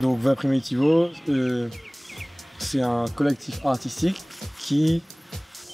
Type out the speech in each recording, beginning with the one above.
Donc 20 Primitivo, euh, c'est un collectif artistique qui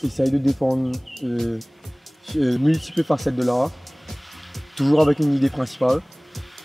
essaye de défendre euh, euh, multiples facettes de l'art, toujours avec une idée principale,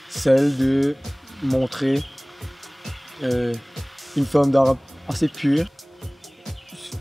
celle de montrer euh, une forme d'art assez pure.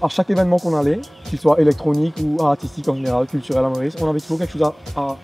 À chaque événement qu'on allait, qu'il soit électronique ou artistique en général, culturel à Maurice, on avait toujours quelque chose à, à-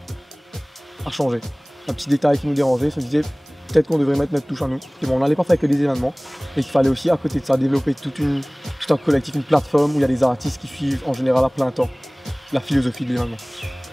à changer. Un petit détail qui nous dérangeait, se disait peut-être qu'on devrait mettre notre touche à nous. Et bon, on n'allait pas faire que des événements, et qu'il fallait aussi à côté de ça développer toute une, tout un collectif, une plateforme où il y a des artistes qui suivent en général à plein temps la philosophie de l'événement.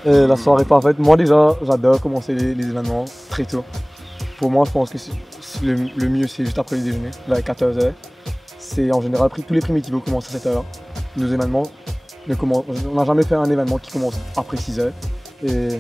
Euh, la soirée parfaite, moi déjà j'adore commencer les, événements très tôt. Pour moi je pense que le, mieux c'est juste après le déjeuner, vers 14h. C'est en général tous les primitivos commencent à cette heure-là. Nos événements on n'a jamais fait un événement qui commence après 6h. Et,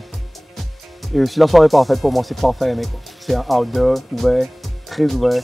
et aussi la soirée parfaite pour moi c'est parfait quoi. C'est un outdoor ouvert, très ouvert.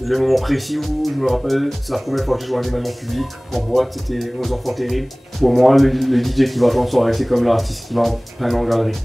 Le moment précis où je me rappelle, c'est la première fois que j'ai joué à un événement public en boîte, c'était Nos Enfants Terribles. Pour moi, le, le DJ qui va jouer en soirée, c'est comme l'artiste qui va en plein en galerie.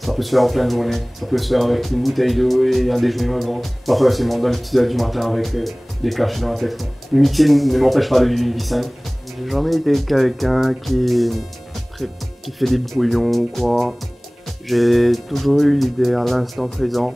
Ça peut se faire en pleine journée, ça peut se faire avec une bouteille d'eau et un déjeuner avant. Pas forcément dans les petites heures du matin avec euh, des cachets dans la tête. quoi. Mixer ne m'empêche pas de vivre une vie saine. J'ai jamais été quelqu'un qui fait des brouillons ou quoi. J'ai toujours eu l'idée à l'instant présent.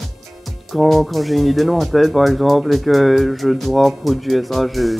Quand, quand j'ai une idée dans la tête, par exemple, et que je dois produire ça, je,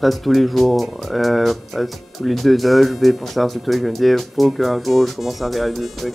presque tous les jours, euh, presque tous les deux heures, je vais penser à ce truc. Je me dis, faut qu'un jour je commence à réaliser ce truc.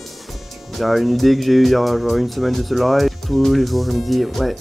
Il y a une idée que j'ai eue il y a genre une semaine de cela, et tous les jours je me dis, ouais,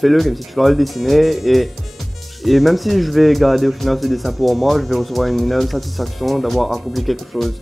fais-le comme si tu le dessiner, et et même si je vais garder au final ce dessin pour moi, je vais recevoir une énorme satisfaction d'avoir accompli quelque chose.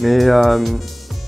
Mais euh,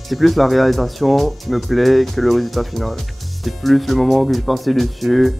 c'est plus la réalisation qui me plaît que le résultat final. C'est plus le moment que j'ai pensé dessus,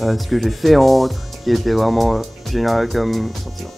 euh, ce que j'ai fait entre, qui était vraiment euh, génial comme sentiment.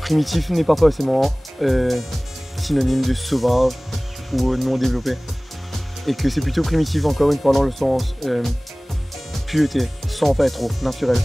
Primitif n'est pas forcément euh, synonyme de sauvage ou non développé. Et que c'est plutôt primitif encore une fois dans le sens pureté, sans faire trop, naturel.